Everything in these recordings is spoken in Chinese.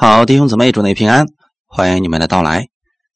好，弟兄姊妹，祝你平安，欢迎你们的到来。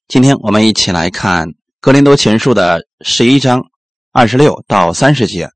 今天我们一起来看《格林多前书》的十一章二十六到三十节。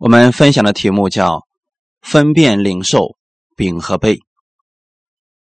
我们分享的题目叫“分辨领受饼和杯”。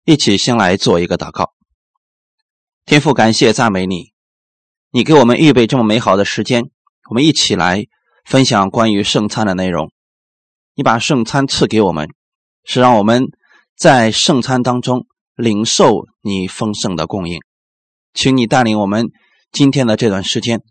一起先来做一个祷告。天父，感谢赞美你，你给我们预备这么美好的时间，我们一起来分享关于圣餐的内容。你把圣餐赐给我们，是让我们。在圣餐当中领受你丰盛的供应，请你带领我们今天的这段时间，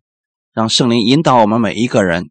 让圣灵引导我们每一个人，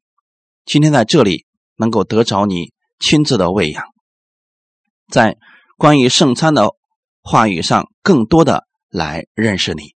今天在这里能够得着你亲自的喂养，在关于圣餐的话语上更多的来认识你。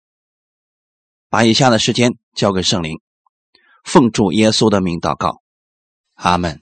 把以下的时间交给圣灵，奉主耶稣的名祷告，阿门。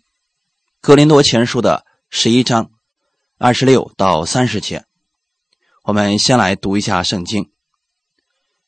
格林多前书的十一章。二十六到三十节，我们先来读一下圣经。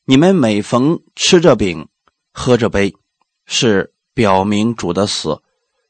你们每逢吃着饼、喝着杯，是表明主的死，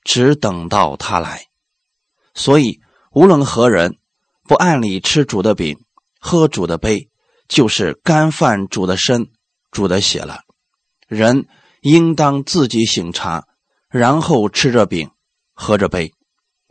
只等到他来。所以，无论何人不按理吃主的饼、喝主的杯，就是干犯主的身、主的血了。人应当自己醒察，然后吃着饼、喝着杯，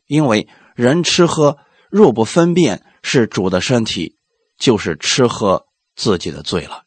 因为人吃喝。若不分辨是主的身体，就是吃喝自己的罪了。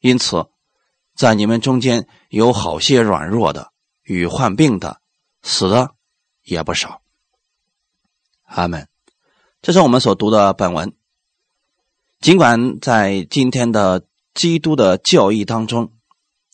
因此，在你们中间有好些软弱的与患病的，死的也不少。阿门。这是我们所读的本文。尽管在今天的基督的教义当中，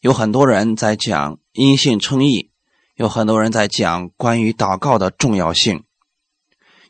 有很多人在讲因信称义，有很多人在讲关于祷告的重要性。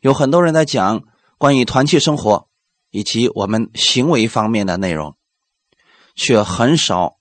有很多人在讲关于团契生活以及我们行为方面的内容，却很少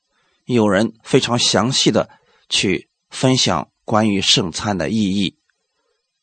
有人非常详细的去分享关于圣餐的意义。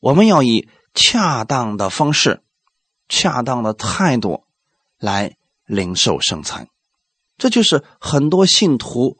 我们要以恰当的方式、恰当的态度来领受圣餐。这就是很多信徒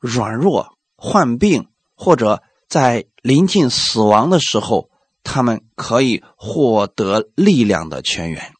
软弱、患病或者在临近死亡的时候。他们可以获得力量的泉源。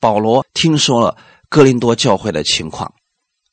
保罗听说了哥林多教会的情况，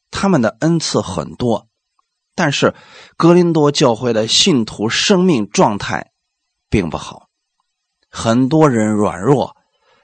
他们的恩赐很多，但是哥林多教会的信徒生命状态并不好，很多人软弱，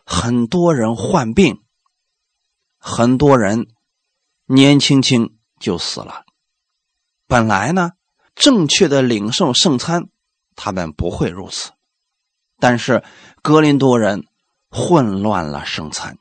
很多人患病，很多人年轻轻就死了。本来呢，正确的领受圣餐，他们不会如此。但是格林多人混乱了圣餐，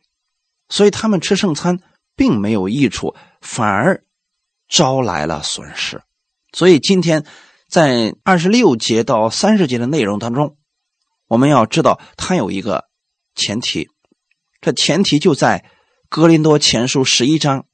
所以他们吃圣餐并没有益处，反而招来了损失。所以今天在二十六节到三十节的内容当中，我们要知道它有一个前提，这前提就在格林多前书十一章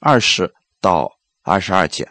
二十到二十二节。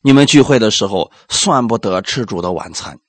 你们聚会的时候，算不得吃主的晚餐。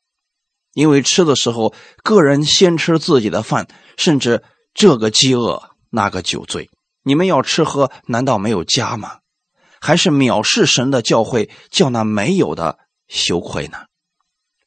因为吃的时候，个人先吃自己的饭，甚至这个饥饿，那个酒醉。你们要吃喝，难道没有家吗？还是藐视神的教诲，叫那没有的羞愧呢？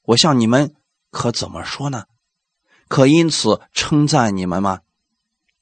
我向你们可怎么说呢？可因此称赞你们吗？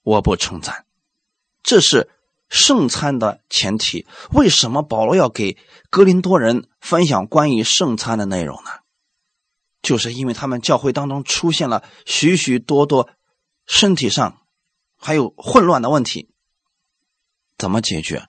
我不称赞。这是圣餐的前提。为什么保罗要给格林多人分享关于圣餐的内容呢？就是因为他们教会当中出现了许许多多身体上还有混乱的问题，怎么解决？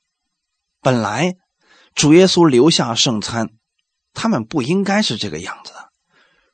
本来主耶稣留下圣餐，他们不应该是这个样子的。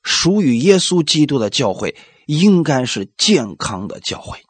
属于耶稣基督的教会应该是健康的教会，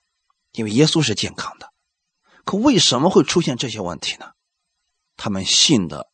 因为耶稣是健康的。可为什么会出现这些问题呢？他们信的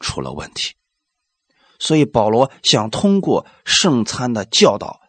出了问题。所以保罗想通过圣餐的教导，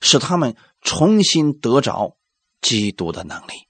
使他们重新得着基督的能力。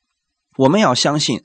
我们要相信，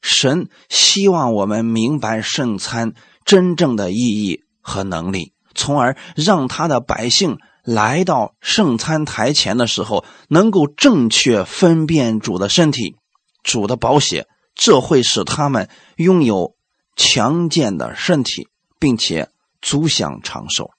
神希望我们明白圣餐真正的意义和能力，从而让他的百姓来到圣餐台前的时候，能够正确分辨主的身体、主的宝血。这会使他们拥有强健的身体，并且。足享长寿。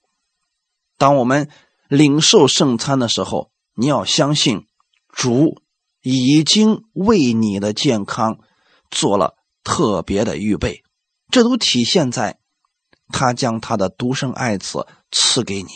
当我们领受圣餐的时候，你要相信主已经为你的健康做了特别的预备，这都体现在他将他的独生爱子赐给你，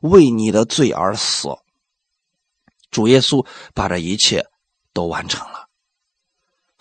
为你的罪而死。主耶稣把这一切都完成了，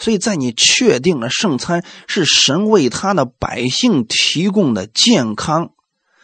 所以在你确定了圣餐是神为他的百姓提供的健康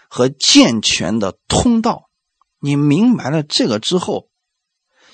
和健全的通道，你明白了这个之后。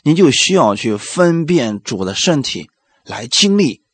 你就需要去分辨主的身体，来经历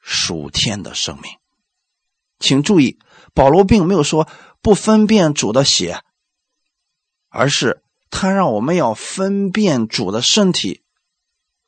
属天的生命。请注意，保罗并没有说不分辨主的血，而是他让我们要分辨主的身体。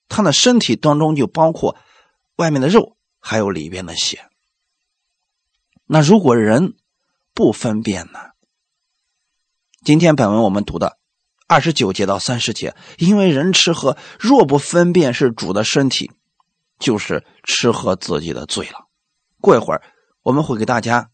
他的身体当中就包括外面的肉，还有里边的血。那如果人不分辨呢？今天本文我们读的。二十九节到三十节，因为人吃喝若不分辨是主的身体，就是吃喝自己的罪了。过一会儿我们会给大家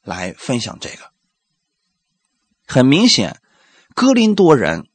来分享这个。很明显，哥林多人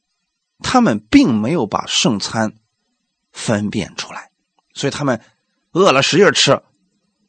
他们并没有把圣餐分辨出来，所以他们饿了使劲吃，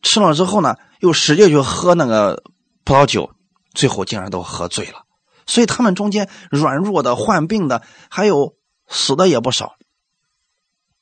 吃了之后呢，又使劲去喝那个葡萄酒，最后竟然都喝醉了。所以他们中间软弱的、患病的，还有死的也不少。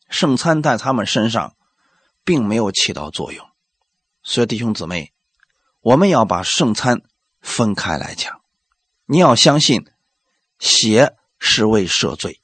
圣餐在他们身上并没有起到作用。所以弟兄姊妹，我们要把圣餐分开来讲。你要相信，血是为赦罪。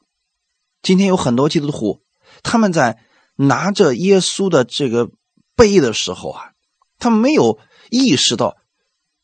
今天有很多基督徒，他们在拿着耶稣的这个杯的时候啊，他没有意识到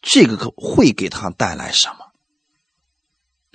这个会给他带来什么。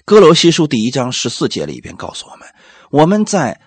哥罗西书第一章十四节里边告诉我们：我们在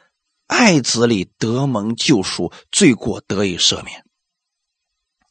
爱子里得蒙救赎，罪过得以赦免。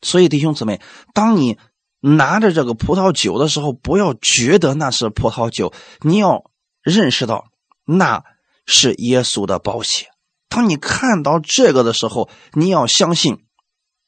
所以弟兄姊妹，当你拿着这个葡萄酒的时候，不要觉得那是葡萄酒，你要认识到那是耶稣的宝血。当你看到这个的时候，你要相信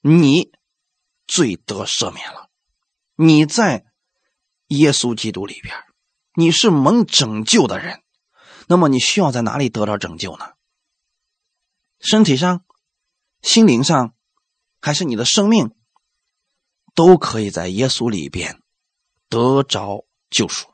你罪得赦免了，你在耶稣基督里边。你是蒙拯救的人，那么你需要在哪里得到拯救呢？身体上、心灵上，还是你的生命，都可以在耶稣里边得着救赎。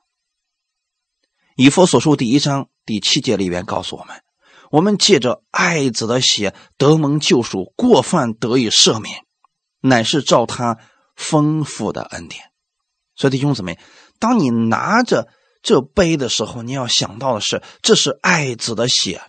以佛所书第一章第七节里边告诉我们：我们借着爱子的血得蒙救赎，过犯得以赦免，乃是照他丰富的恩典。所以弟兄姊妹，当你拿着。这杯的时候，你要想到的是，这是爱子的血，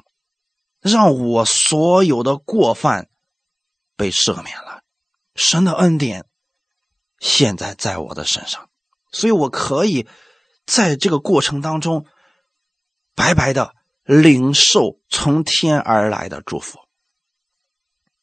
让我所有的过犯被赦免了。神的恩典现在在我的身上，所以我可以在这个过程当中白白的领受从天而来的祝福，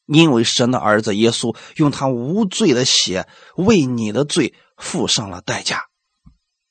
因为神的儿子耶稣用他无罪的血为你的罪付上了代价。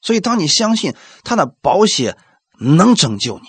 所以，当你相信他的保险能拯救你，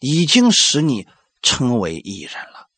已经使你成为艺人了。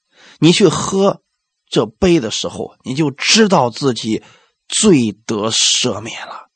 你去喝这杯的时候，你就知道自己罪得赦免了，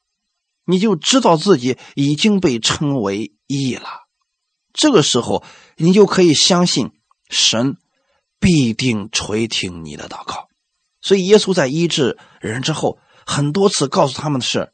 你就知道自己已经被称为义了。这个时候，你就可以相信神必定垂听你的祷告。所以，耶稣在医治人之后，很多次告诉他们的是。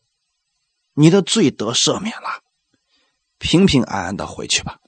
你的罪得赦免了，平平安安的回去吧。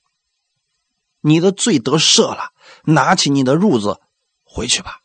你的罪得赦了，拿起你的褥子回去吧。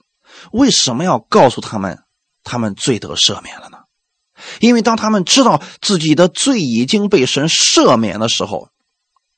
为什么要告诉他们他们罪得赦免了呢？因为当他们知道自己的罪已经被神赦免的时候，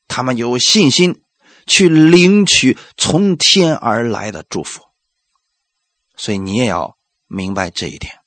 他们有信心去领取从天而来的祝福。所以你也要明白这一点。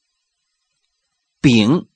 丙。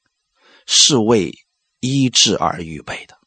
是为医治而预备的。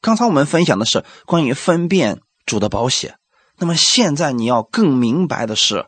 刚才我们分享的是关于分辨主的保险，那么现在你要更明白的是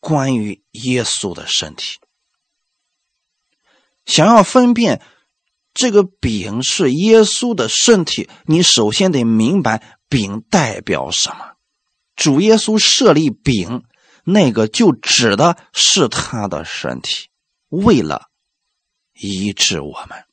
关于耶稣的身体。想要分辨这个饼是耶稣的身体，你首先得明白饼代表什么。主耶稣设立饼，那个就指的是他的身体，为了。医治我们，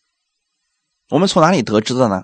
我们从哪里得知的呢？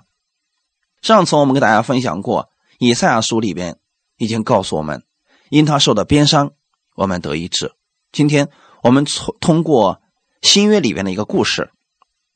上次我们给大家分享过，以赛亚书里边已经告诉我们，因他受的鞭伤，我们得医治。今天我们从通过新约里面的一个故事，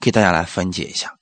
给大家来分解一下。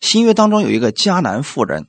新约当中有一个迦南妇人，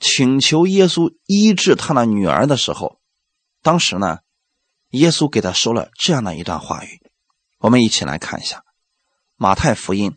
请求耶稣医治他的女儿的时候，当时呢，耶稣给他说了这样的一段话语。我们一起来看一下《马太福音》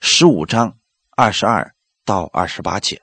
十五章二十二到二十八节。《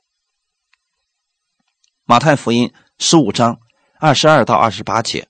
马太福音》十五章二十二到二十八节，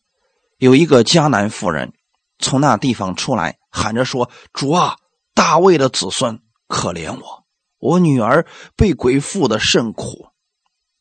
有一个迦南妇人从那地方出来，喊着说：“主啊，大卫的子孙，可怜我。”我女儿被鬼附的甚苦，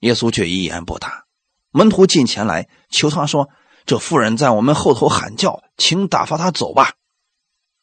耶稣却一言不答。门徒进前来求他说：“这妇人在我们后头喊叫，请打发她走吧。”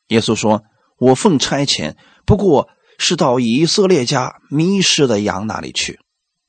耶稣说：“我奉差遣，不过是到以色列家迷失的羊那里去。”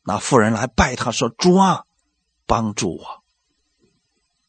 那妇人来拜他说：“主啊，帮助我。”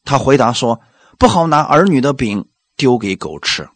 他回答说：“不好拿儿女的饼丢给狗吃。”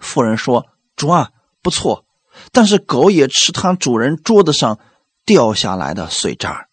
妇人说：“主啊，不错。”但是狗也吃它主人桌子上掉下来的碎渣。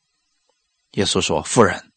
耶稣说：“夫人，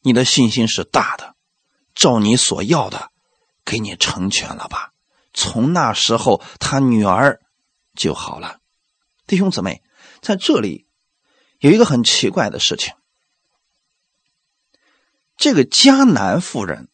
你的信心是大的，照你所要的，给你成全了吧。”从那时候，他女儿就好了。弟兄姊妹，在这里有一个很奇怪的事情：这个迦南妇人，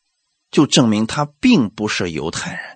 就证明她并不是犹太人。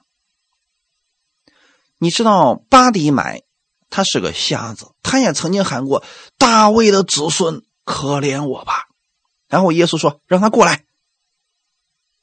你知道巴迪买，他是个瞎子，他也曾经喊过大卫的子孙，可怜我吧。然后耶稣说：“让他过来。”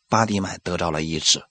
巴迪买得到了医治。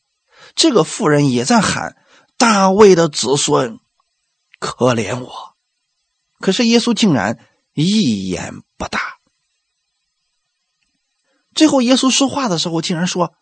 这个妇人也在喊大卫的子孙，可怜我。可是耶稣竟然一言不答。最后耶稣说话的时候，竟然说：“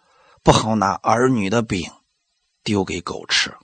不好拿儿女的饼丢给狗吃。”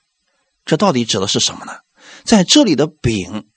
这到底指的是什么呢？在这里的饼，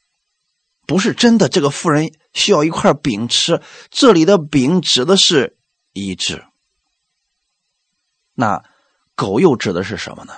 不是真的。这个妇人需要一块饼吃。这里的饼指的是医治。那狗又指的是什么呢？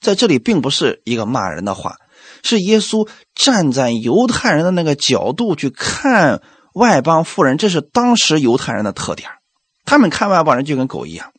在这里并不是一个骂人的话，是耶稣站在犹太人的那个角度去看外邦妇人，这是当时犹太人的特点。他们看外邦人就跟狗一样。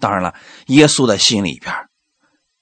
当然了，耶稣的心里边。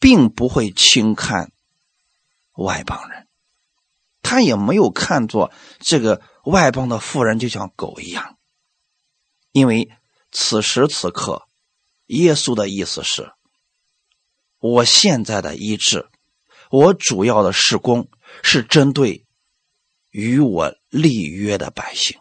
并不会轻看外邦人，他也没有看作这个外邦的富人就像狗一样，因为此时此刻，耶稣的意思是：我现在的医治，我主要的施工是针对与我立约的百姓，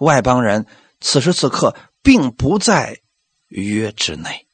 外邦人此时此刻并不在约之内。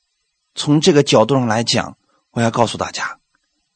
从这个角度上来讲。我要告诉大家，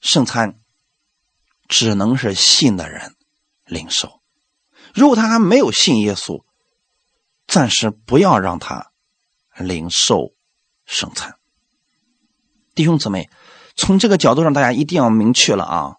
圣餐只能是信的人领受。如果他还没有信耶稣，暂时不要让他领受圣餐。弟兄姊妹，从这个角度上，大家一定要明确了啊！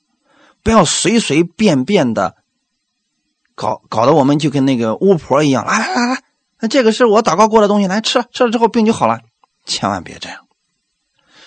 不要随随便便的搞，搞得我们就跟那个巫婆一样。来来来来，那这个是我祷告过的东西，来吃，吃了之后病就好了。千万别这样。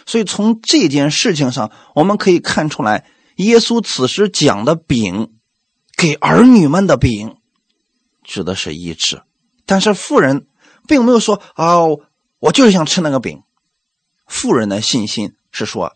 所以从这件事情上，我们可以看出来，耶稣此时讲的饼，给儿女们的饼，指的是医治。但是富人并没有说：“哦，我就是想吃那个饼。”富人的信心是说，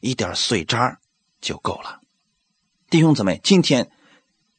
一点碎渣就够了。弟兄姊妹，今天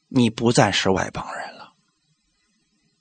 你不再是外邦人了。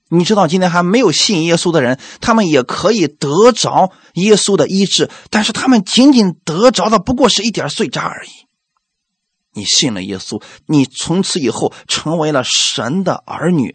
你知道，今天还没有信耶稣的人，他们也可以得着耶稣的医治，但是他们仅仅得着的不过是一点碎渣而已。你信了耶稣，你从此以后成为了神的儿女，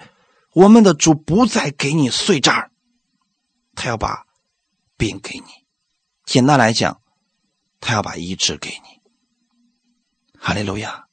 我们的主不再给你碎渣，他要把饼给你。简单来讲，他要把医治给你。哈利路亚。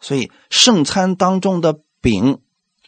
所以圣餐当中的饼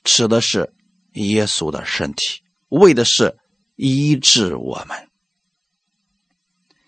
指的是。耶稣的身体为的是医治我们。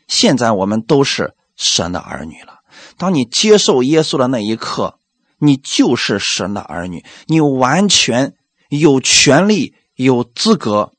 现在我们都是神的儿女了。当你接受耶稣的那一刻，你就是神的儿女，你完全有权利、有资格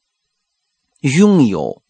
拥有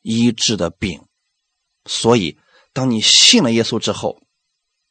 医治的病。所以，当你信了耶稣之后，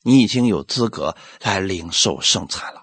你已经有资格来领受圣餐了。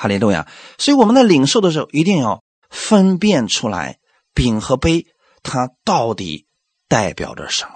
哈利路亚！所以我们在领受的时候，一定要分辨出来饼和杯它到底代表着什么。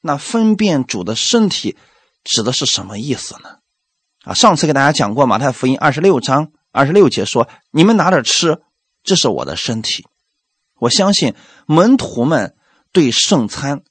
那分辨主的身体指的是什么意思呢？啊，上次给大家讲过马太福音二十六章二十六节说：“你们拿着吃，这是我的身体。”我相信门徒们对圣餐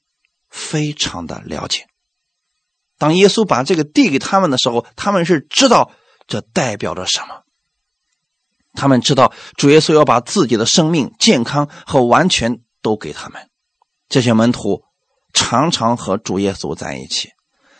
非常的了解。当耶稣把这个递给他们的时候，他们是知道这代表着什么。他们知道主耶稣要把自己的生命、健康和完全都给他们。这些门徒常常和主耶稣在一起。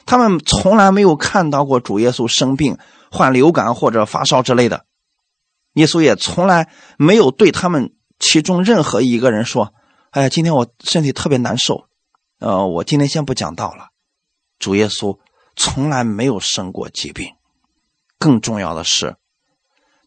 他们从来没有看到过主耶稣生病、患流感或者发烧之类的，耶稣也从来没有对他们其中任何一个人说：“哎呀，今天我身体特别难受，呃，我今天先不讲道了。”主耶稣从来没有生过疾病，更重要的是，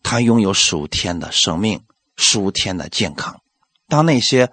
他拥有属天的生命、属天的健康。当那些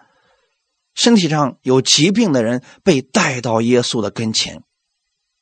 身体上有疾病的人被带到耶稣的跟前，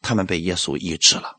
他们被耶稣医治了。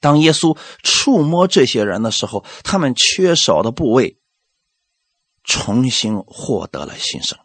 当耶稣触摸这些人的时候，他们缺少的部位重新获得了新生。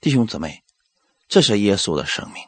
弟兄姊妹，这是耶稣的生命。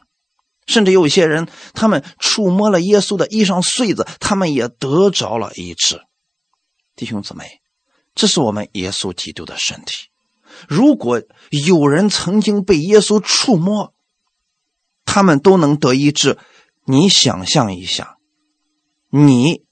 甚至有一些人，他们触摸了耶稣的衣裳穗子，他们也得着了医治。弟兄姊妹，这是我们耶稣基督的身体。如果有人曾经被耶稣触摸，他们都能得医治。你想象一下，你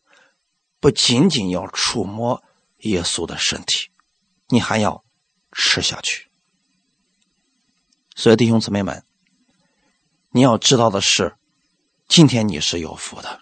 不仅仅要触摸耶稣的身体，你还要吃下去。所以弟兄姊妹们，你要知道的是，今天你是有福的。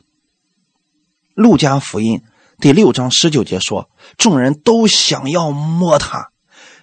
路加福音第六章十九节说：“众人都想要摸他，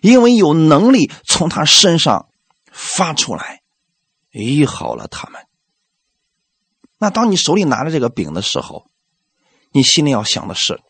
因为有能力从他身上发出来，医好了他们。”那当你手里拿着这个饼的时候，你心里要想的是，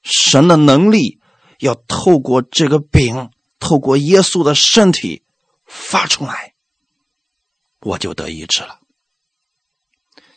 神的能力要透过这个饼，透过耶稣的身体发出来，我就得医治了。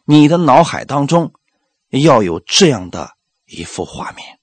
你的脑海当中要有这样的一幅画面，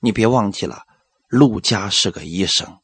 你别忘记了，陆家是个医生，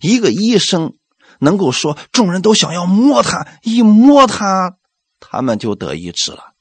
一个医生能够说众人都想要摸他，一摸他。他们就得医治了。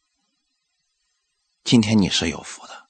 今天你是有福的，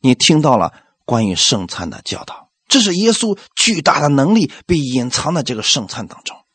你听到了关于圣餐的教导，这是耶稣巨大的能力被隐藏在这个圣餐当中。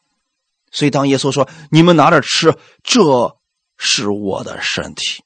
所以当耶稣说：“你们拿着吃，这是我的身体”，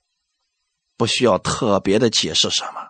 不需要特别的解释什么，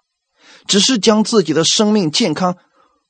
只是将自己的生命健康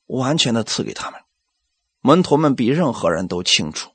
完全的赐给他们。门徒们比任何人都清楚，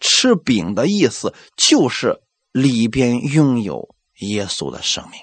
吃饼的意思就是。里边拥有耶稣的生命，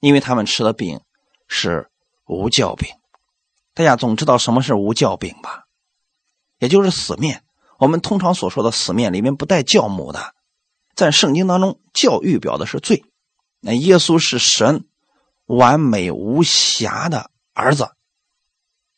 因为他们吃的饼是无酵饼。大家总知道什么是无酵饼吧？也就是死面。我们通常所说的死面里面不带酵母的。在圣经当中，教育表的是罪。那耶稣是神完美无瑕的儿子，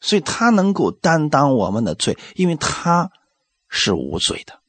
所以他能够担当我们的罪，因为他是无罪的。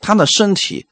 他的身体。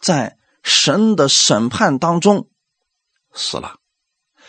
在神的审判当中死了，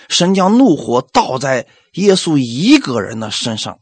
神将怒火倒在耶稣一个人的身上，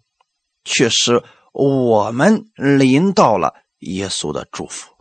确实我们临到了耶稣的祝福。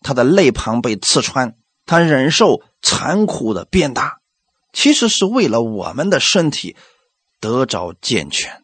他的肋旁被刺穿，他忍受残酷的鞭打，其实是为了我们的身体得着健全。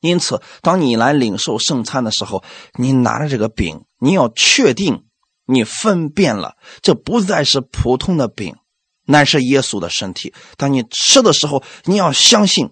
因此，当你来领受圣餐的时候，你拿着这个饼，你要确定。你分辨了，这不再是普通的饼，乃是耶稣的身体。当你吃的时候，你要相信，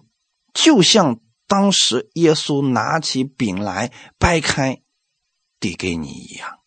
就像当时耶稣拿起饼来掰开，递给你一样。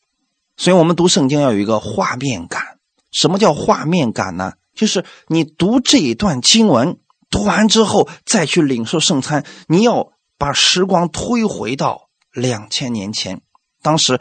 所以，我们读圣经要有一个画面感。什么叫画面感呢？就是你读这一段经文，读完之后再去领受圣餐，你要把时光推回到两千年前，当时。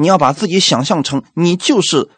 你要把自己想象成你就是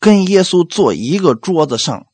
跟耶稣坐一个桌子上，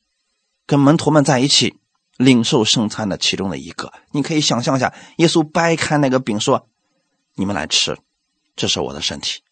跟门徒们在一起领受圣餐的其中的一个。你可以想象一下，耶稣掰开那个饼说：“你们来吃，这是我的身体。”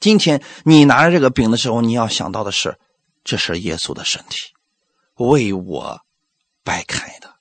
今天你拿着这个饼的时候，你要想到的是，这是耶稣的身体。为我掰开的。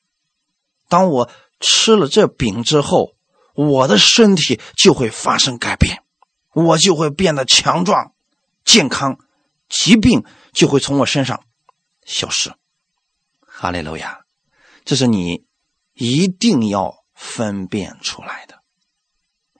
当我吃了这饼之后，我的身体就会发生改变，我就会变得强壮、健康，疾病就会从我身上消失。哈利路亚！这是你一定要分辨出来的。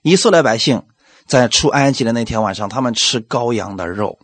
以色列百姓在出埃及的那天晚上，他们吃羔羊的肉，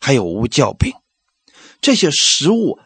还有无酵饼，这些食物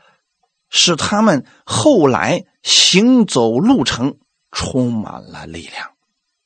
使他们后来行走路程充满了力量。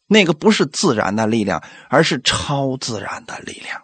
那个不是自然的力量，而是超自然的力量。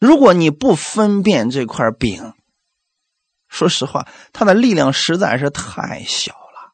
如果你不分辨这块饼，说实话，它的力量实在是太小了。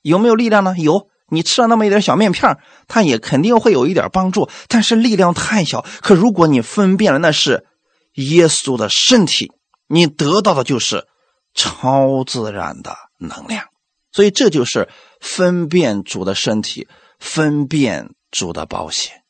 有没有力量呢？有。你吃了那么一点小面片，它也肯定会有一点帮助，但是力量太小。可如果你分辨了那是耶稣的身体，你得到的就是超自然的能量。所以这就是分辨主的身体，分辨主的保险。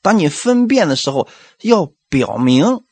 当你分辨的时候，要表明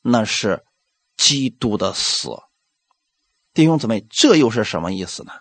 那是基督的死。弟兄姊妹，这又是什么意思呢？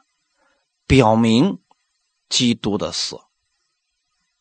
表明。基督的死，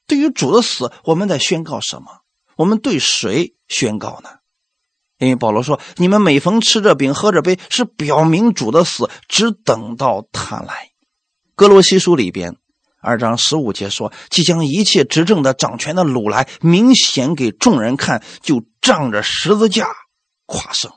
对于主的死，我们在宣告什么？我们对谁宣告呢？因为保罗说：“你们每逢吃着饼、喝着杯，是表明主的死，只等到他来。”哥罗西书里边二章十五节说：“即将一切执政的、掌权的掳来，明显给众人看，就仗着十字架夸胜。”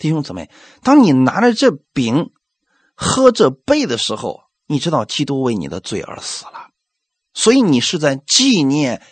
弟兄姊妹，当你拿着这饼、喝这杯的时候，你知道基督为你的罪而死了，所以你是在纪念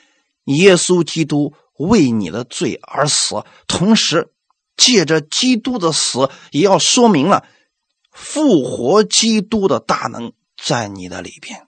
耶稣基督为你的罪而死，同时借着基督的死，也要说明了复活基督的大能在你的里边。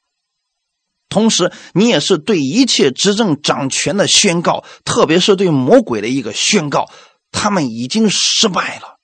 同时，你也是对一切执政掌权的宣告，特别是对魔鬼的一个宣告，他们已经失败了，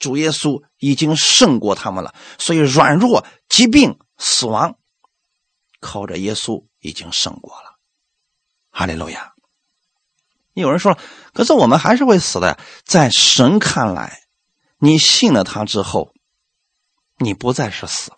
主耶稣已经胜过他们了，所以软弱、疾病。死亡靠着耶稣已经胜过了，哈利路亚。有人说了，可是我们还是会死的。在神看来，你信了他之后，你不再是死，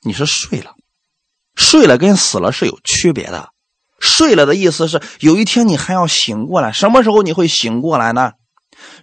你是睡了。睡了跟死了是有区别的。睡了的意思是有一天你还要醒过来，什么时候你会醒过来呢？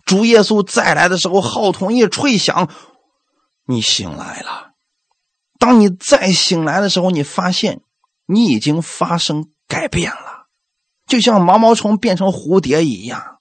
主耶稣再来的时候，号筒一吹响，你醒来了。当你再醒来的时候，你发现你已经发生改变了，就像毛毛虫变成蝴蝶一样。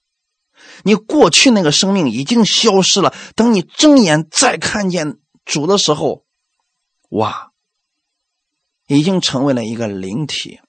你过去那个生命已经消失了。等你睁眼再看见主的时候，哇，已经成为了一个灵体，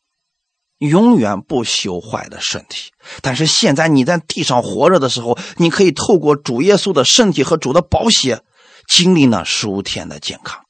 永远不朽坏的身体。但是现在你在地上活着的时候，你可以透过主耶稣的身体和主的宝血，经历那数天的健康。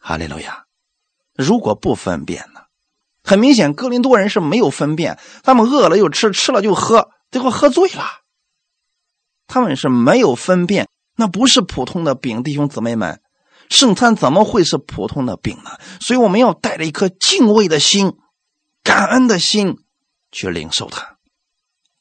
哈利路亚！如果不分辨呢？很明显，哥林多人是没有分辨，他们饿了又吃，吃了就喝，最后喝醉了。他们是没有分辨，那不是普通的饼，弟兄姊妹们，圣餐怎么会是普通的饼呢？所以我们要带着一颗敬畏的心、感恩的心去领受它。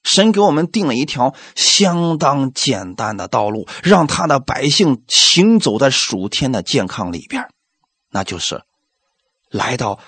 神给我们定了一条相当简单的道路，让他的百姓行走在属天的健康里边。那就是来到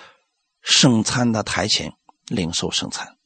圣餐的台前领受圣餐，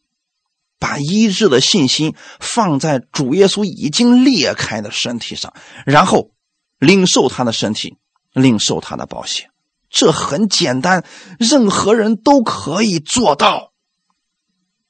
把医治的信心放在主耶稣已经裂开的身体上，然后领受他的身体，领受他的宝血。这很简单，任何人都可以做到。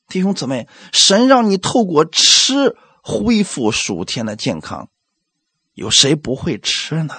弟兄姊妹，神让你透过吃恢复属天的健康，有谁不会吃呢？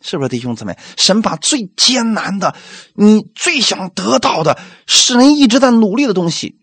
是不是弟兄姊妹？神把最艰难的，你最想得到的，使人一直在努力的东西，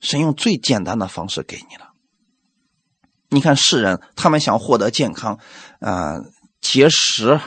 神用最简单的方式给你了。你看世人，他们想获得健康，呃，节食、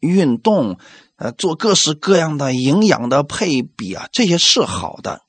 运动，呃，做各式各样的营养的配比啊，这些是好的。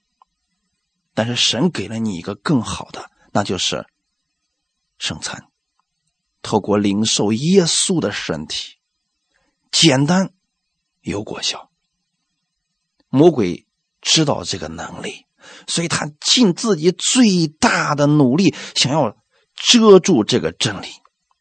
但是神给了你一个更好的，那就是圣餐，透过领受耶稣的身体。简单，有果效。魔鬼知道这个能力，所以他尽自己最大的努力，想要遮住这个真理，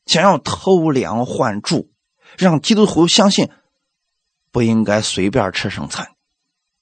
想要偷梁换柱，让基督徒相信不应该随便吃剩菜，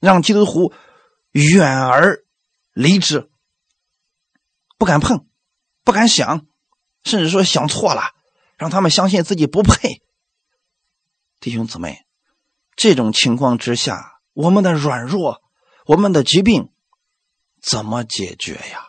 让基督徒远而离之，不敢碰，不敢想，甚至说想错了，让他们相信自己不配。弟兄姊妹，这种情况之下，我们的软弱，我们的疾病，怎么解决呀？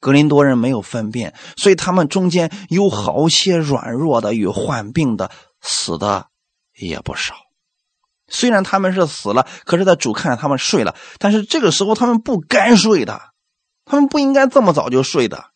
格林多人没有分辨，所以他们中间有好些软弱的与患病的，死的也不少。虽然他们是死了，可是，在主看着他们睡了。但是这个时候他们不该睡的，他们不应该这么早就睡的。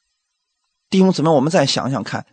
弟兄姊妹，我们再想想看，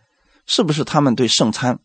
是不是他们对圣餐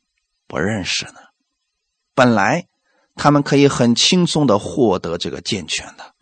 不认识呢？本来他们可以很轻松的获得这个健全的，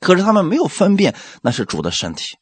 可是他们没有分辨那是主的身体。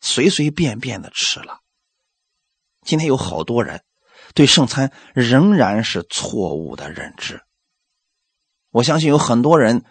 随随便便的吃了。今天有好多人对圣餐仍然是错误的认知。我相信有很多人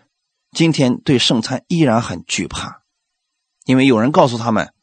今天对圣餐依然很惧怕，因为有人告诉他们：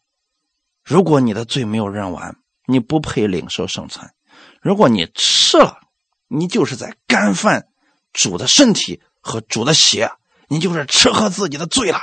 如果你的罪没有认完，你不配领受圣餐；如果你吃了，你就是在干犯主的身体和主的血，你就是吃喝自己的罪了。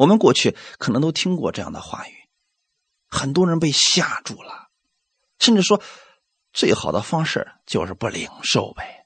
我们过去可能都听过这样的话语，很多人被吓住了，甚至说最好的方式就是不领受呗。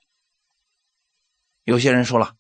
有些人说了，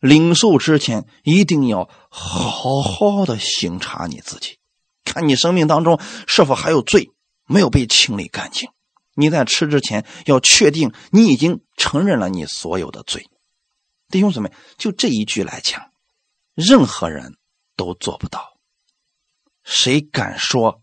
领受之前一定要好好的审查你自己，看你生命当中是否还有罪没有被清理干净。你在吃之前要确定你已经承认了你所有的罪。弟兄姊妹，就这一句来讲，任何人。都做不到，谁敢说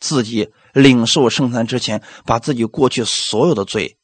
自己领受圣餐之前，把自己过去所有的罪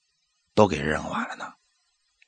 都给认完了呢？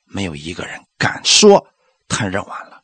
没有一个人敢说他认完了。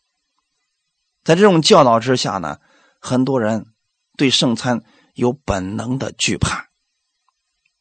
在这种教导之下呢，很多人对圣餐有本能的惧怕，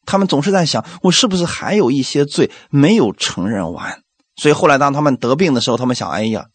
他们总是在想：我是不是还有一些罪没有承认完？所以后来当他们得病的时候，他们想：哎呀。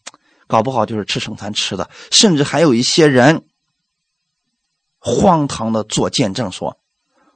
搞不好就是吃圣餐吃的，甚至还有一些人荒唐的做见证说：“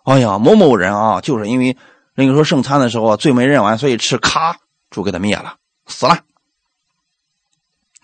哎呀，某某人啊，就是因为那个说圣餐的时候罪没认完，所以吃咔，主给他灭了，死了。”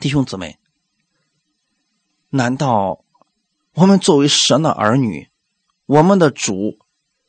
弟兄姊妹，难道我们作为神的儿女，我们的主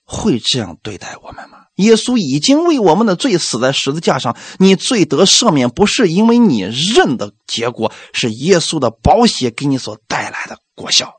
会这样对待我们吗？耶稣已经为我们的罪死在十字架上，你罪得赦免，不是因为你认的结果，是耶稣的宝血给你所带来的果效。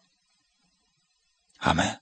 阿门。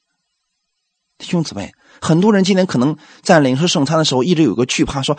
弟兄姊妹，很多人今天可能在领受圣餐的时候，一直有个惧怕，说：“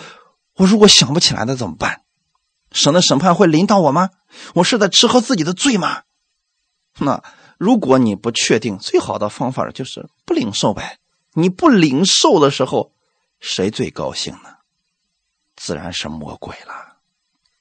我如果想不起来的怎么办？神的审判会临到我吗？我是在吃喝自己的罪吗？”那如果你不确定，最好的方法就是不领受呗。你不领受的时候。谁最高兴呢？自然是魔鬼了。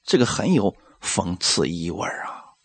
这个很有讽刺意味啊！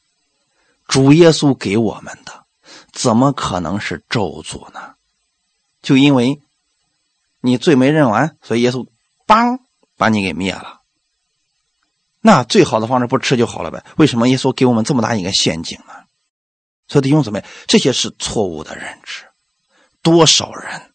主耶稣给我们的，怎么可能是咒诅呢？就因为你罪没认完，所以耶稣邦把你给灭了。那最好的方式不吃就好了呗？为什么耶稣给我们这么大一个陷阱呢？所以弟兄姊妹，这些是错误的认知。多少人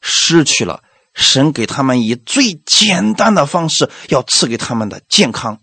失去了？神给他们以最简单的方式，要赐给他们的健康，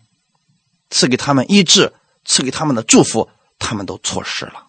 赐给他们医治，赐给他们的祝福，他们都错失了。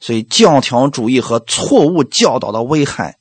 所以教条主义和错误教导的危害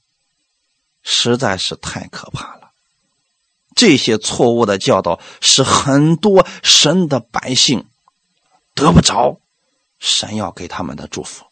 实在是太可怕了。这些错误的教导使很多神的百姓得不着神要给他们的祝福。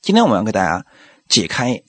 今天我们要给大家解开。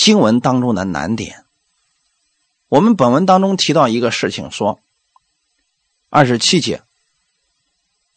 经文当中的难点，我们本文当中提到一个事情，说二十七节，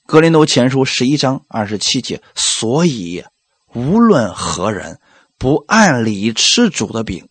格林多前书十一章二十七节，所以无论何人不按理吃主的饼，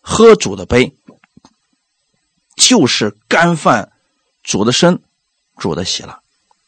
喝主的杯，就是干饭主的身，主的血了。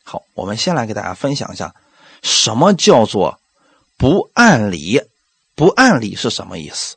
好，我们先来给大家分享一下，什么叫做不按理？不按理是什么意思？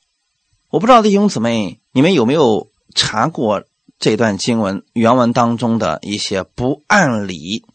我不知道弟兄姊妹，你们有没有查过这段经文原文当中的一些不按理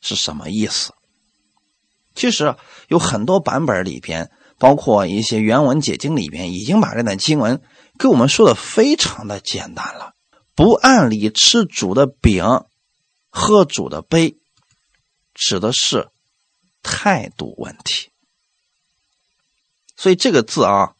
是什么意思？其实有很多版本里边包括一些原文解经里边，已经把这段经文给我们说的非常的简单了。不按理吃主的饼，喝主的杯，指的是态度问题。所以这个字啊，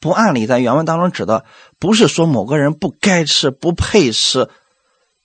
不按理在原文当中指的不是说某个人不该吃、不配吃，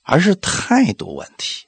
而是态度问题。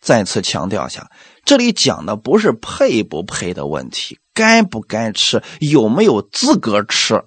再次强调一下，这里讲的不是配不配的问题，该不该吃，有没有资格吃，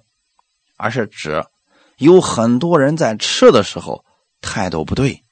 而是指有很多人在吃的时候态度不对。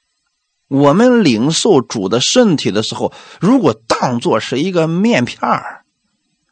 我们领受主的身体的时候，如果当做是一个面片儿。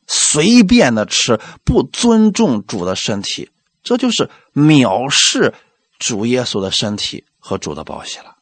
随便的吃，不尊重主的身体，这就是藐视主耶稣的身体和主的宝血了。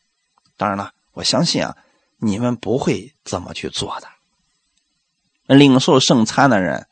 当然了，我相信啊，你们不会这么去做的。领受圣餐的人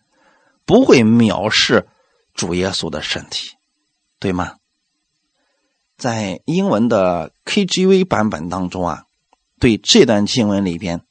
不会藐视主耶稣的身体，对吗？在英文的 KGV 版本当中啊，对这段经文里边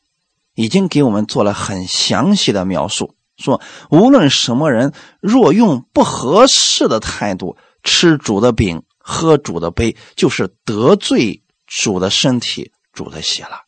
已经给我们做了很详细的描述。说，无论什么人，若用不合适的态度吃主的饼、喝主的杯，就是得罪主的身体、主的血了。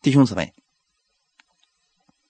弟兄姊妹，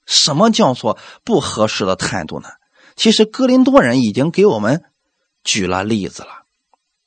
什么叫做不合适的态度呢？其实哥林多人已经给我们举了例子了。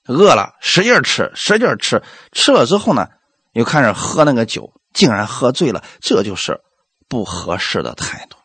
饿了使劲吃，使劲吃，吃了之后呢，又开始喝那个酒，竟然喝醉了，这就是不合适的态度。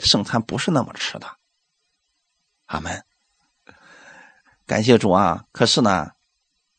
圣餐不是那么吃的，阿门。感谢主啊！可是呢，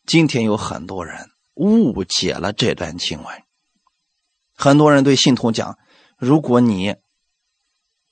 今天有很多人误解了这段经文。很多人对信徒讲：“如果你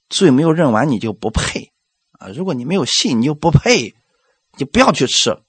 罪没有认完，你就不配啊！如果你没有信，你就不配，就不要去吃。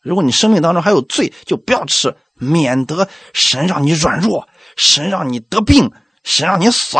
如果你生命当中还有罪，就不要吃，免得神让你软弱，神让你得病，神让你死。”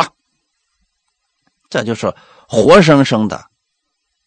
这就是活生生的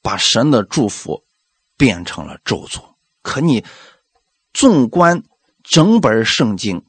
把神的祝福变成了咒诅。可你纵观整本圣经，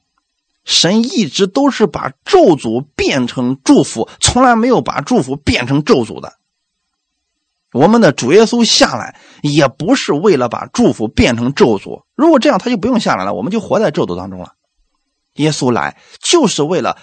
神一直都是把咒诅变成祝福，从来没有把祝福变成咒诅的。我们的主耶稣下来也不是为了把祝福变成咒诅，如果这样他就不用下来了，我们就活在咒诅当中了。耶稣来就是为了。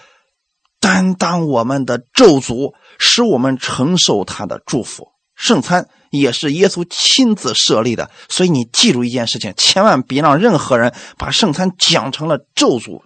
担当我们的咒诅，使我们承受他的祝福。圣餐也是耶稣亲自设立的，所以你记住一件事情：千万别让任何人把圣餐讲成了咒诅，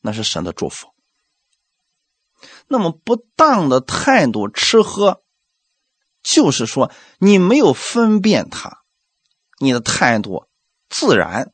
那是神的祝福。那么不当的态度吃喝，就是说你没有分辨他，你的态度自然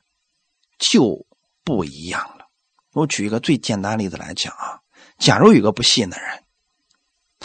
就不一样了。我举一个最简单的例子来讲啊。假如有个不信的人，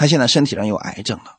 他现在身体上有癌症了，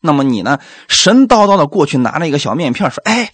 那么你呢，神叨叨的过去拿了一个小面片说：“哎，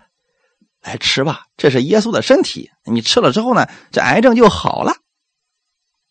来吃吧，这是耶稣的身体，你吃了之后呢，这癌症就好了。”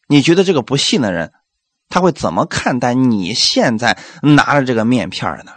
你觉得这个不信的人，他会怎么看待你现在拿着这个面片呢？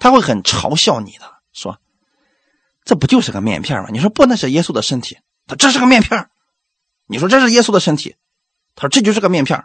他会很嘲笑你的，说：“这不就是个面片吗？”你说不，那是耶稣的身体，他这是个面片你说这是耶稣的身体。他说：“这就是个面片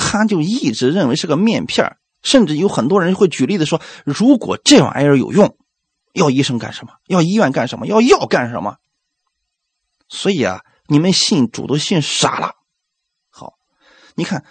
他就一直认为是个面片甚至有很多人会举例子说：“如果这玩意儿有用，要医生干什么？要医院干什么？要药干什么？”所以啊，你们信主都信傻了。好，你看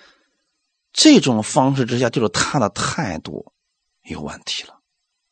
这种方式之下，就是他的态度有问题了。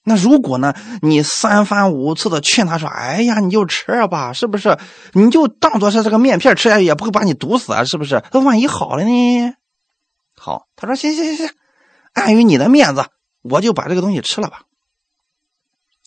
那如果呢？你三番五次的劝他说：“哎呀，你就吃吧，是不是？你就当做是这个面片吃下去，也不会把你毒死啊，是不是？那万一好了呢？”好，他说：“行行行行，碍于你的面子，我就把这个东西吃了吧。”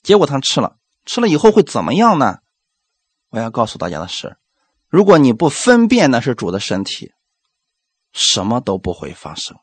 结果他吃了，吃了以后会怎么样呢？我要告诉大家的是，如果你不分辨那是主的身体，什么都不会发生。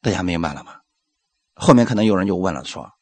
大家明白了吗？后面可能有人就问了，说。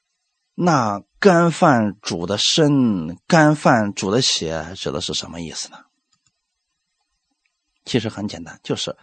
那干饭煮的身，干饭煮的血，指的是什么意思呢？其实很简单，就是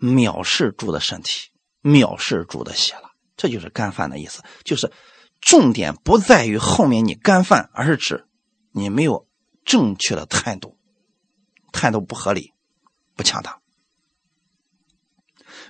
藐视主的身体，藐视主的血了。这就是干饭的意思，就是重点不在于后面你干饭，而是指你没有正确的态度，态度不合理，不恰当。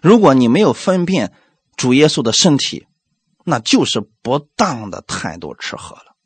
如果你没有分辨主耶稣的身体，那就是不当的态度吃喝了。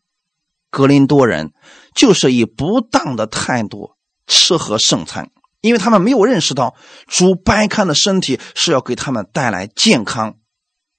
格林多人就是以不当的态度吃喝圣餐，因为他们没有认识到主掰开的身体是要给他们带来健康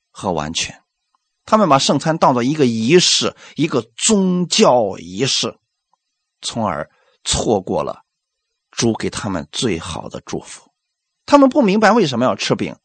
和完全。他们把圣餐当做一个仪式，一个宗教仪式，从而错过了主给他们最好的祝福。他们不明白为什么要吃饼，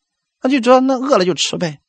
那就知道那饿了就吃呗。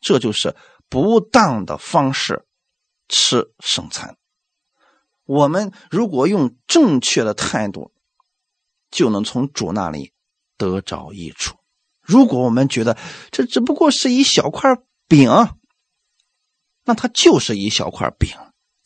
这就是不当的方式吃圣餐。我们如果用正确的态度，就能从主那里得着益处。如果我们觉得这只不过是一小块饼，那它就是一小块饼，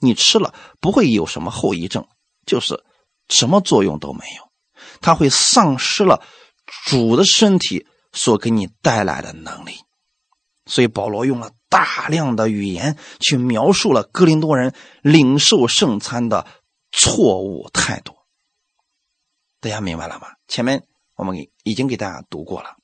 你吃了不会有什么后遗症，就是什么作用都没有，它会丧失了主的身体所给你带来的能力。所以保罗用了大量的语言去描述了哥林多人领受圣餐的错误态度。大家明白了吗？前面我们已经给大家读过了。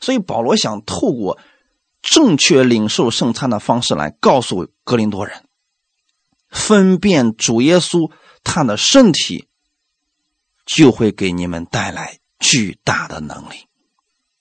所以保罗想透过。正确领受圣餐的方式来告诉格林多人，分辨主耶稣他的身体，就会给你们带来巨大的能力。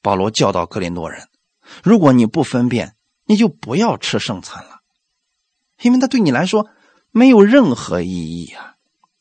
保罗教导格林多人：如果你不分辨，你就不要吃圣餐了，因为它对你来说没有任何意义啊。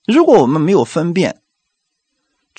如果我们没有分辨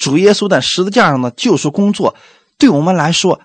主耶稣在十字架上的救赎工作，对我们来说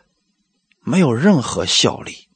没有任何效力。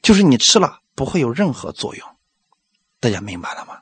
就是你吃了不会有任何作用，大家明白了吗？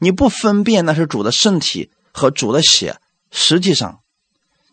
你不分辨那是主的身体和主的血，实际上，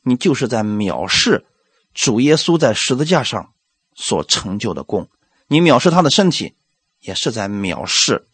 你就是在藐视主耶稣在十字架上所成就的功。你藐视他的身体，也是在藐视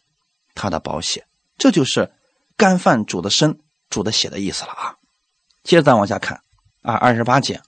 他的宝血。这就是干饭主的身、主的血的意思了啊！接着再往下看啊，二十八节，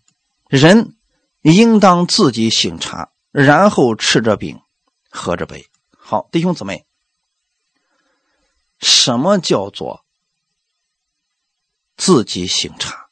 人应当自己醒茶，然后吃着饼。喝着杯，好，弟兄姊妹，什么叫做自己醒茶？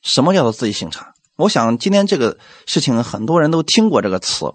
什么叫做自己醒茶？我想今天这个事情很多人都听过这个词，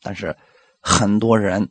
但是很多人、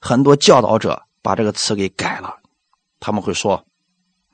很多教导者把这个词给改了。他们会说：“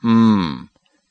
嗯，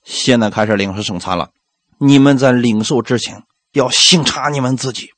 现在开始领受圣餐了，你们在领受之前要醒察你们自己。”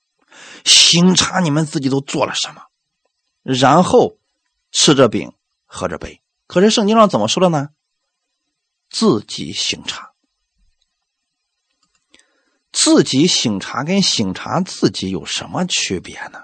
醒察你们自己都做了什么，然后吃着饼，喝着杯。可是圣经上怎么说的呢？自己醒察，自己醒察跟醒察自己有什么区别呢？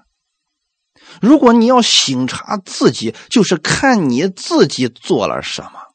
如果你要醒察自己，就是看你自己做了什么，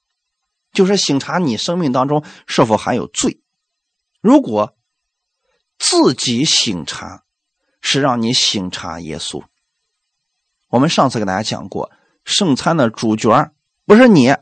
就是醒察你生命当中是否还有罪。如果自己醒察。是让你醒察耶稣。我们上次给大家讲过，圣餐的主角不是你，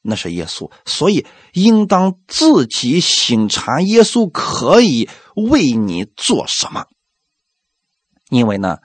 那是耶稣。所以应当自己醒察耶稣可以为你做什么。因为呢，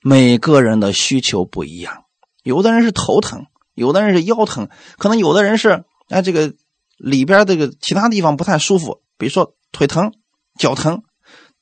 每个人的需求不一样，有的人是头疼，有的人是腰疼，可能有的人是哎这个里边这个其他地方不太舒服，比如说腿疼、脚疼。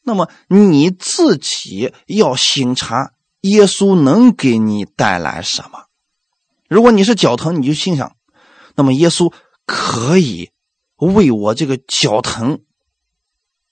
那么你自己要醒察耶稣能给你带来什么？如果你是脚疼，你就心想，那么耶稣可以为我这个脚疼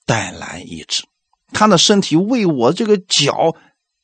带来医治，他的身体为我这个脚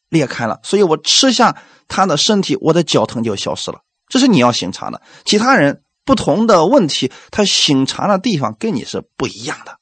裂开了，所以我吃下他的身体，我的脚疼就消失了。这是你要醒察的。其他人不同的问题，他醒察的地方跟你是不一样的。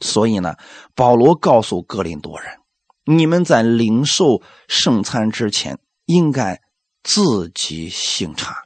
所以呢，保罗告诉哥林多人：“你们在领受圣餐之前，应该自己醒察，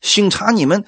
醒察你们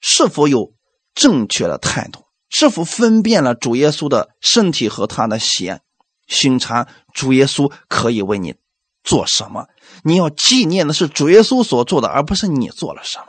是否有正确的态度，是否分辨了主耶稣的身体和他的血，醒察主耶稣可以为你做什么。你要纪念的是主耶稣所做的，而不是你做了什么。”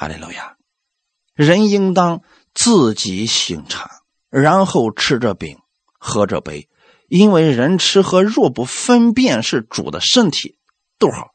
哈利路亚！人应当自己醒察。然后吃着饼，喝着杯，因为人吃喝若不分辨是主的身体，逗号，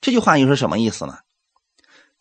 这句话又是什么意思呢？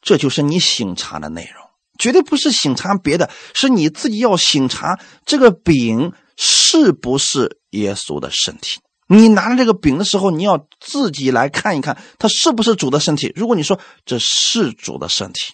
这就是你醒茶的内容，绝对不是醒茶别的，是你自己要醒茶这个饼是不是耶稣的身体？你拿着这个饼的时候，你要自己来看一看，它是不是主的身体。如果你说这是主的身体，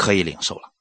可以领受了。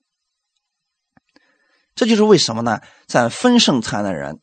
这就是为什么呢？在分圣餐的人，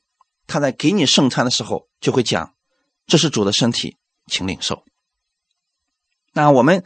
他在给你圣餐的时候，就会讲这是主的身体，请领受。那我们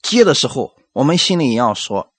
接的时候，我们心里也要说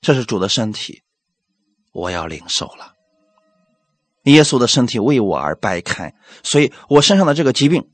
这是主的身体，我要领受了。耶稣的身体为我而掰开，所以我身上的这个疾病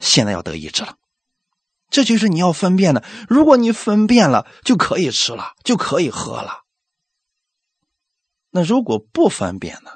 现在要得医治了。这就是你要分辨的。如果你分辨了，就可以吃了，就可以喝了。那如果不分辨呢？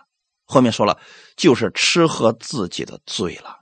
后面说了，就是吃喝自己的罪了。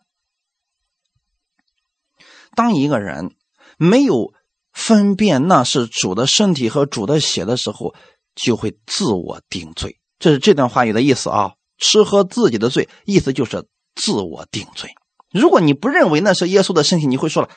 当一个人没有分辨那是主的身体和主的血的时候，就会自我定罪。这是这段话语的意思啊。吃喝自己的罪，意思就是自我定罪。如果你不认为那是耶稣的身体，你会说了，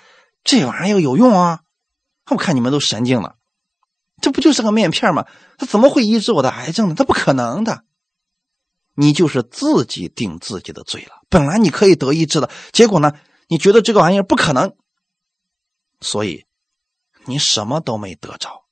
这玩意儿有用啊？我看你们都神经了，这不就是个面片吗？它怎么会医治我的癌症呢？它不可能的。你就是自己定自己的罪了。本来你可以得医治的，结果呢，你觉得这个玩意儿不可能，所以你什么都没得着。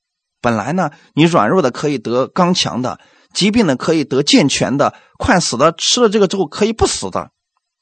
本来呢，你软弱的可以得刚强的。疾病的可以得健全的，快死的吃了这个之后可以不死的，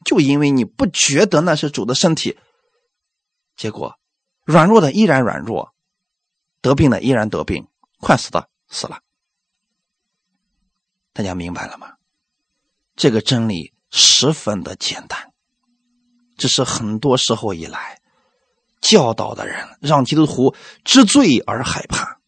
就因为你不觉得那是主的身体，结果软弱的依然软弱，得病的依然得病，快死的死了。大家明白了吗？这个真理十分的简单，只是很多时候以来教导的人让基督徒知罪而害怕，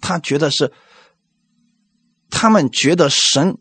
他觉得是。他们觉得神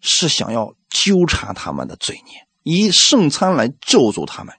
是想要纠缠他们的罪孽，以圣餐来咒诅他们。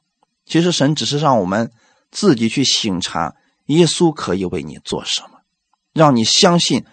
其实神只是让我们自己去醒察，耶稣可以为你做什么，让你相信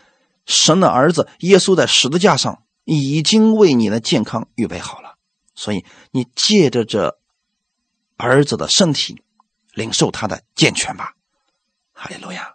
神的儿子耶稣在十字架上已经为你的健康预备好了。所以你借着这儿子的身体，领受他的健全吧。哈利路亚。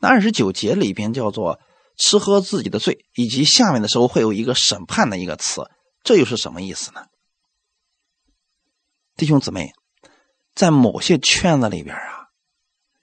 那二十九节里边叫做。吃喝自己的罪，以及下面的时候会有一个审判的一个词，这又是什么意思呢？弟兄姊妹，在某些圈子里边啊，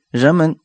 人们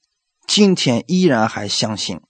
今天依然还相信，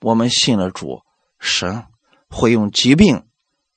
我们信了主，神会用疾病、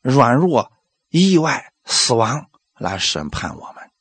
软弱、意外、死亡来审判我们，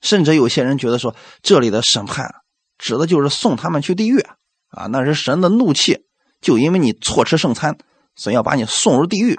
甚至有些人觉得说，这里的审判指的就是送他们去地狱。啊，那是神的怒气，就因为你错吃圣餐，所以要把你送入地狱。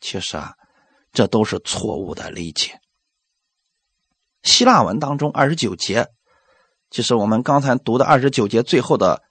其实啊，这都是错误的理解。希腊文当中二十九节，就是我们刚才读的二十九节最后的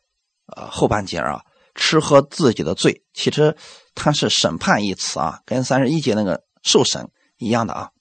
呃后半节啊，吃喝自己的罪，其实它是审判一词啊，跟三十一节那个受审一样的啊。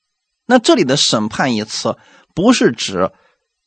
那这里的审判一词，不是指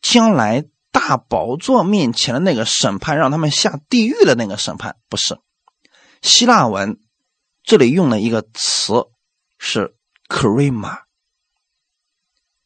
将来。大宝座面前的那个审判，让他们下地狱的那个审判，不是希腊文这里用了一个词是 “krima”，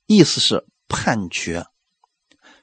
意思是判决。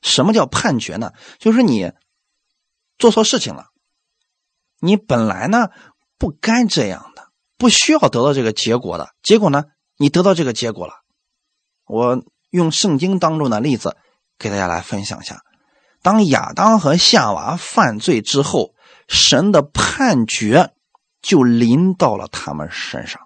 什么叫判决呢？就是你做错事情了，你本来呢不该这样的，不需要得到这个结果的，结果呢你得到这个结果了。我用圣经当中的例子给大家来分享一下。当亚当和夏娃犯罪之后，神的判决就临到了他们身上。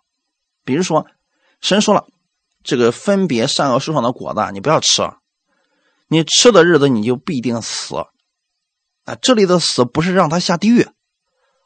比如说，神说了：“这个分别善恶树上的果子，你不要吃，你吃的日子你就必定死。”啊，这里的死不是让他下地狱，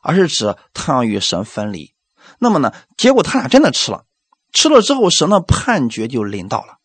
而是指他要与神分离。那么呢，结果他俩真的吃了，吃了之后，神的判决就临到了。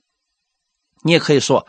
你也可以说，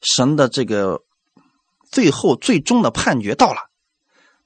神的这个。最后最终的判决到了，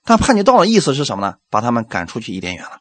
但判决到了意思是什么呢？把他们赶出去伊甸园了，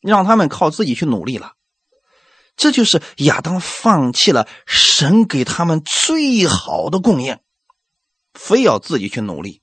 让他们靠自己去努力了。这就是亚当放弃了神给他们最好的供应，非要自己去努力。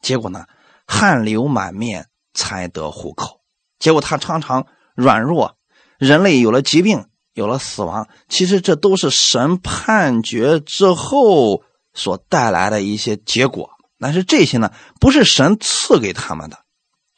结果呢，汗流满面才得糊口。结果他常常软弱，人类有了疾病，有了死亡。其实这都是神判决之后。所带来的一些结果，但是这些呢，不是神赐给他们的，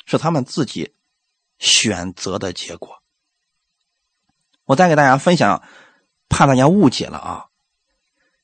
是他们自己选择的结果。我再给大家分享，怕大家误解了啊。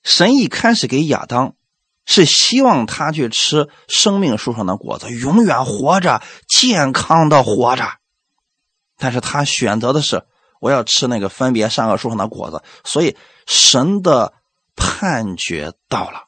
神一开始给亚当是希望他去吃生命树上的果子，永远活着，健康的活着。但是他选择的是我要吃那个分别善恶树上的果子，所以神的判决到了。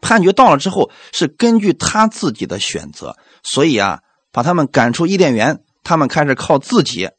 判决到了之后，是根据他自己的选择，所以啊，把他们赶出伊甸园，他们开始靠自己，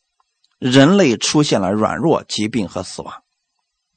人类出现了软弱、疾病和死亡。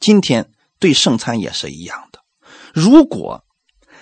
今天对圣餐也是一样的，如果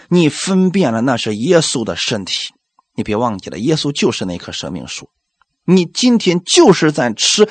你分辨了那是耶稣的身体，你别忘记了，耶稣就是那棵生命树。你今天就是在吃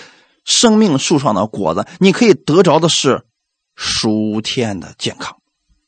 生命树上的果子，你可以得着的是属天的健康。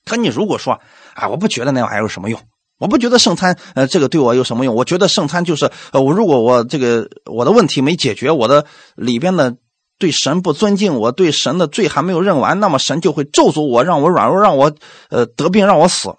可你如果说啊，我不觉得那玩意有什么用，我不觉得圣餐呃这个对我有什么用，我觉得圣餐就是呃我如果我这个我的问题没解决，我的里边的对神不尊敬，我对神的罪还没有认完，那么神就会咒诅我，让我软弱，让我呃得病，让我死。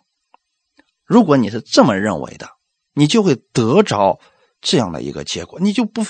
如果你是这么认为的，你就会得着。这样的一个结果，你就不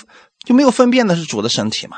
就没有分辨的是主的身体吗？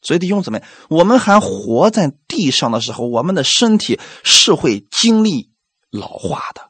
所以弟兄姊妹，我们还活在地上的时候，我们的身体是会经历老化的，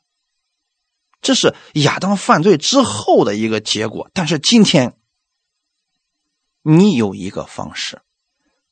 这是亚当犯罪之后的一个结果。但是今天，你有一个方式，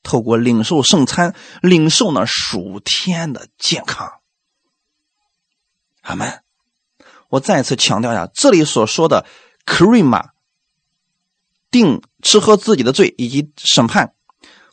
透过领受圣餐，领受那属天的健康。阿门。我再次强调一下，这里所说的。克瑞玛定吃喝自己的罪以及审判，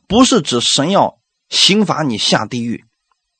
不是指神要刑罚你下地狱。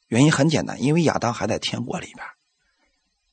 原因很简单，因为亚当还在天国里边，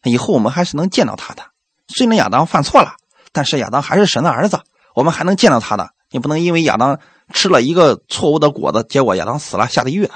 以后我们还是能见到他的。虽然亚当犯错了，但是亚当还是神的儿子，我们还能见到他的。你不能因为亚当吃了一个错误的果子，结果亚当死了下地狱了，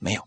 没有。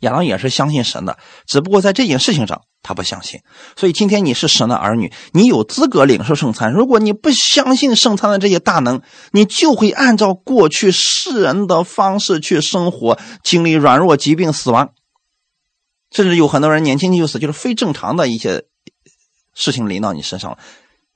亚当也是相信神的，只不过在这件事情上他不相信。所以今天你是神的儿女，你有资格领受圣餐。如果你不相信圣餐的这些大能，你就会按照过去世人的方式去生活，经历软弱、疾病、死亡，甚至有很多人年轻就死，就是非正常的一些事情临到你身上了。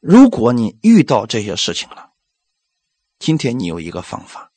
如果你遇到这些事情了，今天你有一个方法，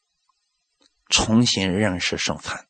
重新认识圣餐。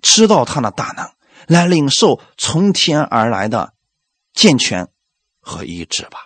知道他的大能，来领受从天而来的健全和医治吧。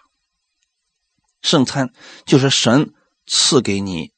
圣餐就是神赐给你，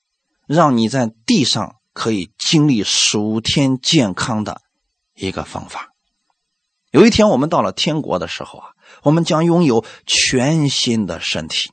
让你在地上可以经历数天健康的一个方法。有一天我们到了天国的时候啊，我们将拥有全新的身体，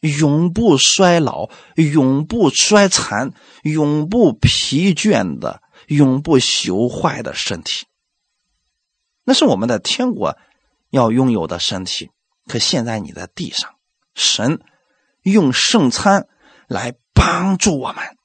永不衰老、永不衰残、永不疲倦的。永不朽坏的身体，那是我们的天国要拥有的身体。可现在你在地上，神用圣餐来帮助我们，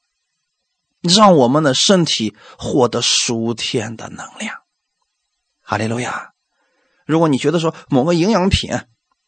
让我们的身体获得属天的能量。哈利路亚！如果你觉得说某个营养品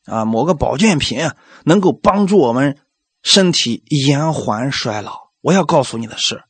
啊，某个保健品能够帮助我们身体延缓衰老，我要告诉你的是，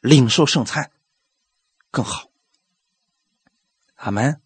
领受圣餐。更好，阿门。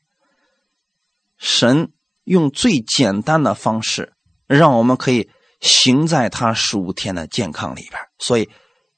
神用最简单的方式，让我们可以行在他属天的健康里边。所以，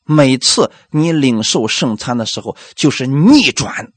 每次你领受圣餐的时候，就是逆转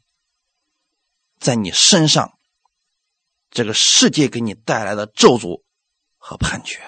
在你身上这个世界给你带来的咒诅和判决。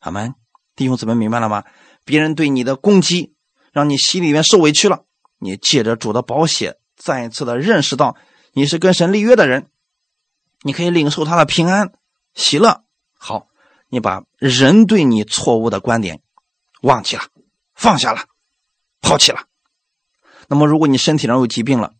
阿门，弟兄姊妹，明白了吗？别人对你的攻击，让你心里面受委屈了。你借着主的宝血，再一次的认识到你是跟神立约的人，你可以领受他的平安、喜乐。好，你把人对你错误的观点忘记了，放下了，抛弃了。那么，如果你身体上有疾病了，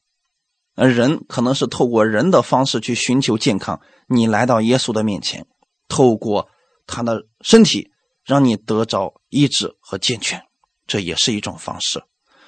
呃，人可能是透过人的方式去寻求健康，你来到耶稣的面前，透过他的身体让你得着医治和健全，这也是一种方式。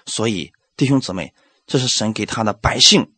所以。弟兄姊妹，这是神给他的百姓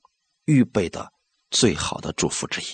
预备的最好的祝福之一。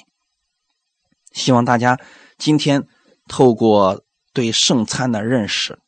希望大家今天透过对圣餐的认识，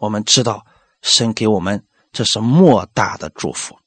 我们知道神给我们这是莫大的祝福。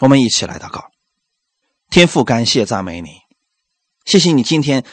我们一起来祷告：天父，感谢赞美你，谢谢你今天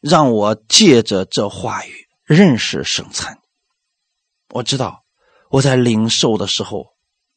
让我借着这话语认识圣餐。我知道我在领受的时候。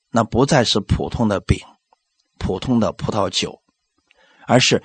那不再是普通的饼、普通的葡萄酒，而是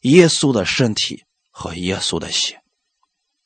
耶稣的身体和耶稣的血。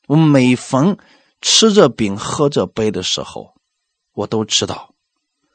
我每逢吃着饼、喝着杯的时候，我都知道，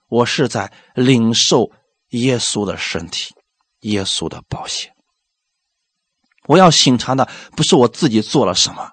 我是在领受耶稣的身体、耶稣的宝血。我要醒察的不是我自己做了什么，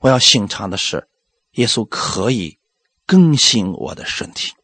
我要醒察的是，耶稣可以更新我的身体，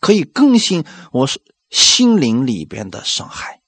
可以更新我心灵里边的伤害，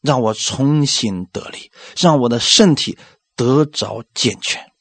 让我重新得力，让我的身体得着健全。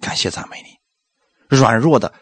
感谢赞美你。软弱的，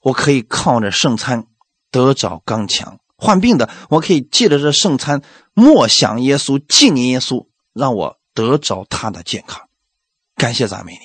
我可以靠着圣餐得着刚强；患病的，我可以借着这圣餐默想耶稣、纪念耶稣，让我得着他的健康。感谢赞美你，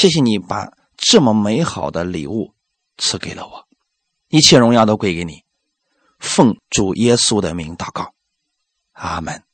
谢谢你把这么美好的礼物赐给了我，一切荣耀都归给你。奉主耶稣的名祷告，阿门。